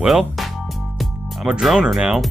Well, I'm a droner now.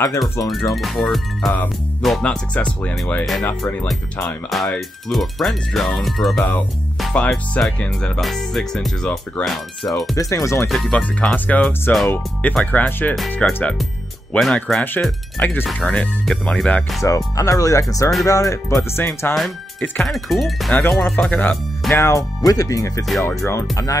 I've never flown a drone before. Um, well, not successfully anyway, and not for any length of time. I flew a friend's drone for about five seconds and about six inches off the ground. So this thing was only 50 bucks at Costco, so if I crash it, scratch that. When I crash it, I can just return it, get the money back. So I'm not really that concerned about it, but at the same time, it's kind of cool and I don't want to fuck it up. Now, with it being a $50 drone, I'm not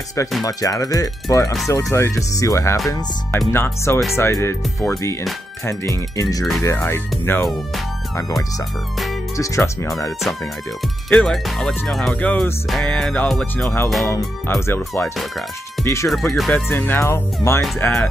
expecting much out of it, but I'm still excited just to see what happens. I'm not so excited for the impending injury that I know I'm going to suffer. Just trust me on that, it's something I do. Either way, I'll let you know how it goes, and I'll let you know how long I was able to fly till it crashed. Be sure to put your bets in now. Mine's at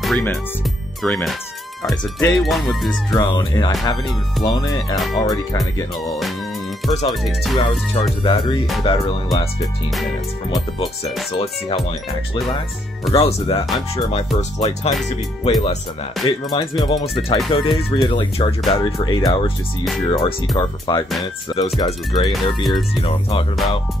three minutes. Three minutes. All right, so day one with this drone, and I haven't even flown it, and I'm already kind of getting a little. First off, it takes two hours to charge the battery, and the battery only lasts 15 minutes, from what the book says. So let's see how long it actually lasts. Regardless of that, I'm sure my first flight time is gonna be way less than that. It reminds me of almost the Tyco days, where you had to like charge your battery for eight hours just to use your RC car for five minutes. Those guys with gray in their beards, you know what I'm talking about.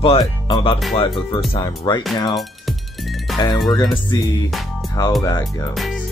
But I'm about to fly it for the first time right now, and we're gonna see how that goes.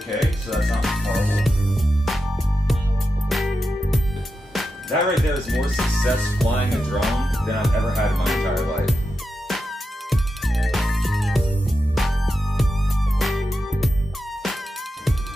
Okay, so that's not horrible. That right there is more success flying a drone than I've ever had in my entire life.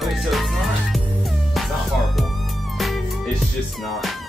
Okay, so it's not, it's not horrible. It's just not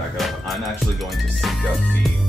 back up. I'm actually going to sync up the